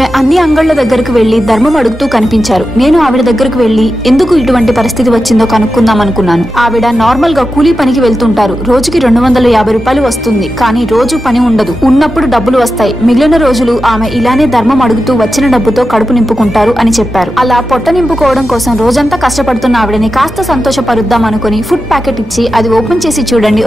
ఆమె అన్ని అంగళ్ళ దగ్గరకు వెళ్ళి ధర్మం అడుగుతూ కనిపించారు. నేను ఆవిడ దగ్గరకు వెళ్ళి ఎందుకు ఇటువంటి పరిస్థితి వచ్చిందో కనుక్కుందాం అనుకున్నాను ఆవిడ నార్మల్గా కూలీ పనికి వెళ్తుంటారు. రోజుకి రెండు వందల యాభై రూపాయలు వస్తుంది. కానీ రోజు పని ఉండదు. ఉన్నప్పుడు డబ్బులు వస్తాయి. మిగిలిన రోజులు ఆమె ఇలానే ధర్మం అడుగుతూ వచ్చిన డబ్బుతో కడుపు నింపుకుంటారు అని చెప్పారు. అలా పొట్ట నింపుకోవడం కోసం రోజంతా కష్టపడుతున్న ఆవిడని కాస్త సంతోషపరుద్దాం అనుకుని ఫుడ్ ప్యాకెట్ ఇచ్చి అది ఓపెన్ చేసి చూడండి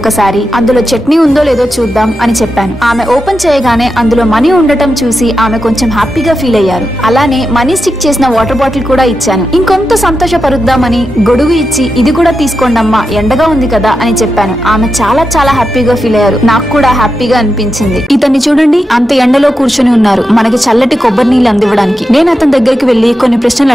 ఒకసారి. అందులో చట్నీ ఉందో లేదో చూద్దాం అని చెప్పాను. ఆమె ఓపెన్ చేయగానే అందులో మనీ ఉండటం చూసి ఆమె కొంచెం హ్యాపీగా ఫీల్ అయ్యారు. అలానే మనీ స్టిక్ చేసిన వాటర్ బాటిల్ కూడా ఇచ్చాను. ఇంకొంత సంతోషపరుద్దామని గొడుగు ఇచ్చి ఇది కూడా తీసుకోండమ్మా ఎండగా ఉంది కదా అని చెప్పాను. ఆమె చాలా చాలా హ్యాపీగా ఫీల్ అయ్యారు. నాకు కూడా హ్యాపీగా అనిపించింది. ఇతన్ని చూడండి అంత ఎండలో కూర్చొని ఉన్నారు. మనకి చల్లటి కొబ్బరి నీళ్ళు అందివ్వడానికి. నేను అతని దగ్గరికి వెళ్ళి కొన్ని ప్రశ్నలు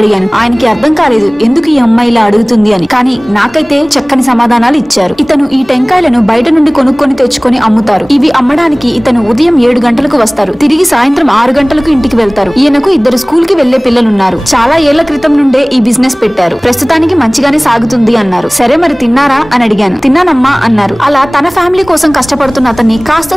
అడిగాను. ఆయనకి అర్థం కాలేదు ఎందుకు ఈ అమ్మాయి ఇలా అడుగుతుంది అని. కానీ నాకైతే చక్కని సమాధానాలు ఇచ్చారు. ఇతను ఈ టెంకాయలను బయట నుండి కొనుక్కొని తెచ్చుకొని అమ్ముతారు. ఇవి అమ్మడానికి ఇతను ఉదయం ఏడు గంటలకు వస్తారు. తిరిగి సాయంత్రం ఆరు గంటలకు ఇంటికి వెళ్తారు. ఈయనకు ఇద్దరు స్కూల్కి వెళ్ళే పిల్లలున్నారు. చాలా ఏళ్ళ క్రితం నుండే ఈ బిజినెస్ పెట్టారు. ప్రస్తుతానికి మంచిగానే సాగుతుంది అన్నారు. సరే మరి తిన్నారా? అని అడిగాను. తిన్నానమ్మా అన్నారు. అలా తన ఫ్యామిలీ కోసం కష్టపడుతున్న అతన్ని కాస్త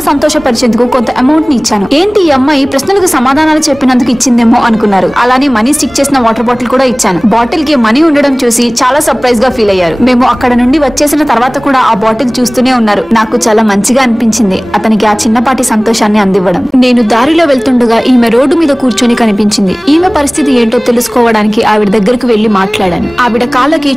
సంతోషపరిచేందుకు కొంత అమౌంట్ని ఇచ్చాను. ఏంటి ఈ అమ్మాయి ప్రశ్నలకు సమాధానాలు చెప్పినందుకు ఇచ్చిందేమో అనుకున్నారు. అలానే మనీ స్టిక్ చేసిన వాటర్ బాటిల్ కూడా ఇచ్చాను. బాటిల్కి మనీ ఉండడం చూసి చాలా సర్ప్రైజ్గా ఫీల్ అయ్యారు. మేము అక్కడ నుండి వచ్చేసిన తర్వాత కూడా ఆ బాటిల్ చూస్తూనే ఉన్నారు. నాకు చాలా మంచిగా అనిపించింది. అతనికి ఆ చిన్నపాటి సంతోషాన్ని అందివ్వడం. నేను దారిలో వెళ్తుండగా ఈమె రోడ్డు మీద కూర్చొని కనిపించింది. ఈమె పరిస్థితి ఏంటో తెలుసుకోవడానికి ఆవిడ దగ్గరకు వెళ్ళి మాట్లాడాను. ఆవిడ కాళ్ళకి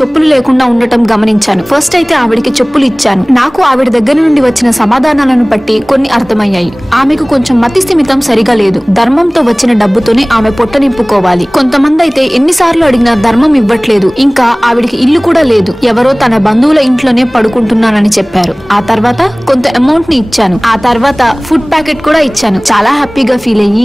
చెప్పులు లేకుండా ఉండటం గమనించాను. ఫస్ట్ అయితే ఆవిడకి చెప్పులు ఇచ్చాను. నాకు ఆవిడ దగ్గర నుండి వచ్చిన సమాధానాలను బట్టి కొన్ని అర్థమయ్యాయి. ఆమెకు కొంచెం మతి స్థిమితం సరిగా లేదు. ధర్మంతో వచ్చిన డబ్బుతోనే ఆమె పొట్ట నింపుకోవాలి. కొంతమంది అయితే ఎన్నిసార్లు అడిగినా ధర్మం ఇవ్వట్లేదు. ఇంకా ఆవిడకి ఇల్లు కూడా లేదు. ఎవరో తన బంధువుల ఇంట్లోనే పడుకుంటున్నానని చెప్పారు. ఆ తర్వాత కొంత అమౌంట్ని ఇచ్చాను. ఆ తర్వాత ఫుడ్ ప్యాకెట్ కూడా ఇచ్చాను. చాలా హ్యాపీగా ఫీల్ అయ్యి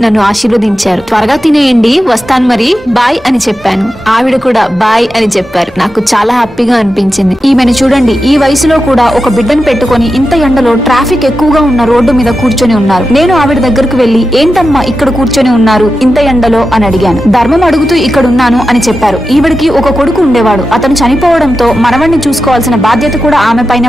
నన్ను ఆశీర్వదించారు. త్వరగా తినేయండి వస్తాను మరి బాయ్ అని చెప్పాను. ఆవిడ కూడా బాయ్ అని చెప్పారు. నాకు చాలా హ్యాపీగా అనిపించింది. ఈమెను చూడండి ఈ వయసులో కూడా ఒక బిడ్డను పెట్టుకొని ఇంత ఎండలో ట్రాఫిక్ ఎక్కువగా ఉన్న రోడ్డు మీద కూర్చొని ఉన్నారు. నేను ఆవిడ దగ్గరకు వెళ్ళి ఏంటమ్మా ఇక్కడ కూర్చొని ఉన్నారు? ఇంత ఎండలో? అని అడిగాను. ధర్మం అడుగుతూ ఇక్కడ ఉన్నాను అని చెప్పారు. ఈవిడికి ఒక కొడుకు ఉండేవాడు. అతను చనిపోవడంతో మనవణ్ణి చూసుకోవాల్సిన బాధ్యత కూడా ఆమె పైన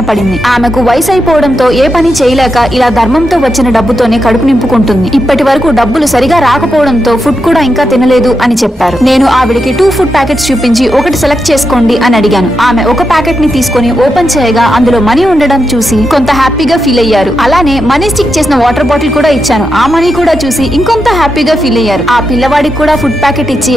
పడింది. ఆమెకు వయసు అయిపోవడంతో ఏ పని చేయలేక ఇలా ధర్మంతో వచ్చిన డబ్బుతోనే కడుపు నింపుకుంటుంది. ఇప్పటి వరకు డబ్బులు సరిగా లేకపోవడంతో ఫుడ్ కూడా ఇంకా తినలేదు అని చెప్పారు. నేను ఆవిడకి టూ ఫుడ్ ప్యాకెట్స్ చూపించి ఒకటి సెలెక్ట్ చేసుకోండి అని అడిగాను. ఆమె ఒక ప్యాకెట్ని తీసుకొని ఓపెన్ చేయగా అందులో మనీ ఉండడం చూసి కొంత హ్యాపీగా ఫీల్ అయ్యారు. అలానే మనీ స్టిక్ చేసిన వాటర్ బాటిల్ కూడా ఇచ్చాను. ఆ మనీ కూడా చూసి ఇంకొంత హ్యాపీగా ఫీల్ అయ్యారు. ఆ పిల్లవాడికి కూడా ఫుడ్ ప్యాకెట్ ఇచ్చి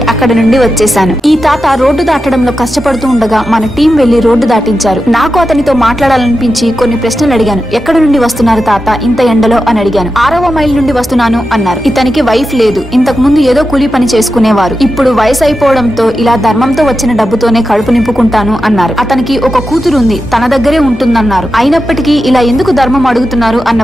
అక్కడ నుండి వచ్చేసాను ఈ తాత రోడ్డు దాటడంలో కష్టపడుతూ ఉండగా మన టీం వెళ్ళి రోడ్డు దాటించారు. నాకు అతనితో మాట్లాడాలనిపించి కొన్ని ప్రశ్నలు అడిగాను. ఎక్కడ నుండి వస్తున్నారు తాత? ఇంత ఎండలో? అని అడిగాను. ఆరవ మైల్ నుండి వస్తున్నాను అన్నారు. ఇతనికి వైఫ్ లేదు. ఇంతకుముందు ఏదో కూలీ పని చేసుకునేవారు. ఇప్పుడు వయసు అయిపోవడంతో ఇలా ధర్మంతో వచ్చిన డబ్బుతోనే కడుపు నింపుకుంటాను అన్నారు. అతనికి ఒక కూతురు ఉంది తన దగ్గరే ఉంటుందన్నారు. అయినప్పటికీ ఇలా ఎందుకు ధర్మం అడుగుతున్నారు అన్న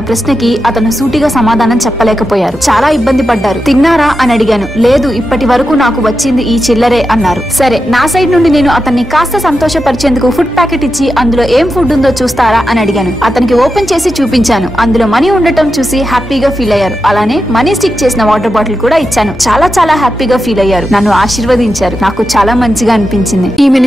ప్రశ్నకి అతను సూటిగా సమాధానం చెప్పలేకపోయారు. చాలా ఇబ్బంది పడ్డారు. తిన్నారా అని అడిగాను. లేదు ఇప్పటి వరకు నాకు వచ్చింది ఈ చిల్లరే అన్నారు. సరే నా సైడ్ నుండి నేను అతన్ని కాస్త సంతోషపరిచేందుకు ఫుడ్ ప్యాకెట్ ఇచ్చి అందులో ఏం ఫుడ్ ఉందో చూస్తారా అని అడిగాను. అతనికి ఓపెన్ చేసి చూపించాను. అందులో మనీ ఉండటం చూసి హ్యాపీగా ఫీల్ అయ్యారు. అలానే మనీ స్టిక్ చేసిన వాటర్ బాటిల్ కూడా ఇచ్చాను. చాలా చాలా హ్యాపీగా ఫీల్ అయ్యారు. నన్ను ఆశీర్వదించారు. నాకు చాలా మంచిగా అనిపించింది. ఈమెను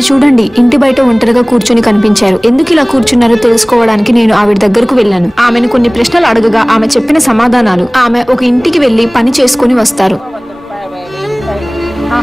చూడండి ఇంటి బయట ఒంటరిగా కూర్చొని కనిపించారు. ఎందుకు ఇలా కూర్చున్నారో తెలుసుకోవడానికి నేను ఆవిడ దగ్గరకు వెళ్ళాను. ఆమెను కొన్ని ప్రశ్నలు అడగగా ఆమె చెప్పిన సమాధానాలు. ఆమె ఒక ఇంటికి వెళ్ళి పని చేసుకుని వస్తారు.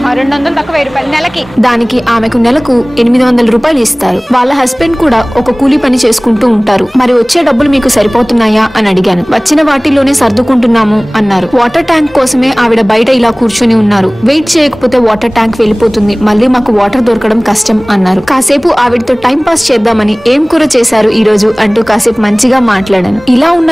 రెండు వందలు తక్కువ వెయ్యి రూపాయలు నెలకి. దానికి ఆమెకు నెలకు ఎనిమిది వందల రూపాయలు ఇస్తారు. వాళ్ళ హస్బెండ్ కూడా ఒక కూలీ పని చేసుకుంటూ ఉంటారు. మరి వచ్చే డబ్బులు మీకు సరిపోతున్నాయా అని అడిగాను. వచ్చిన వాటిలోనే సర్దుకుంటున్నాము అన్నారు. వాటర్ ట్యాంక్ కోసమే ఆవిడ బయట ఇలా కూర్చొని ఉన్నారు. వెయిట్ చేయకపోతే వాటర్ ట్యాంక్ వెళ్ళిపోతుంది. మళ్ళీ మాకు వాటర్ దొరకడం కష్టం అన్నారు. కాసేపు ఆవిడతో టైం పాస్ చేద్దామని ఏం కూర చేశారు ఈ రోజు అంటూ కాసేపు మంచిగా మాట్లాడాను. ఇలా ఉన్న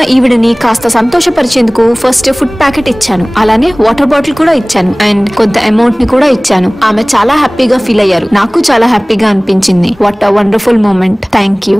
ఈవిడని కాస్త సంతోషపరిచేందుకు ఫస్ట్ ఫుడ్ ప్యాకెట్ ఇచ్చాను. అలానే వాటర్ బాటిల్ కూడా ఇచ్చాను. అండ్ కొంత అమౌంట్ని కూడా ఇచ్చాను. ఆమె చాలా హ్యాపీగా ఫీల్ అయ్యారు. నాకు చాలా హ్యాపీగా అనిపించింది. What a wonderful moment thank you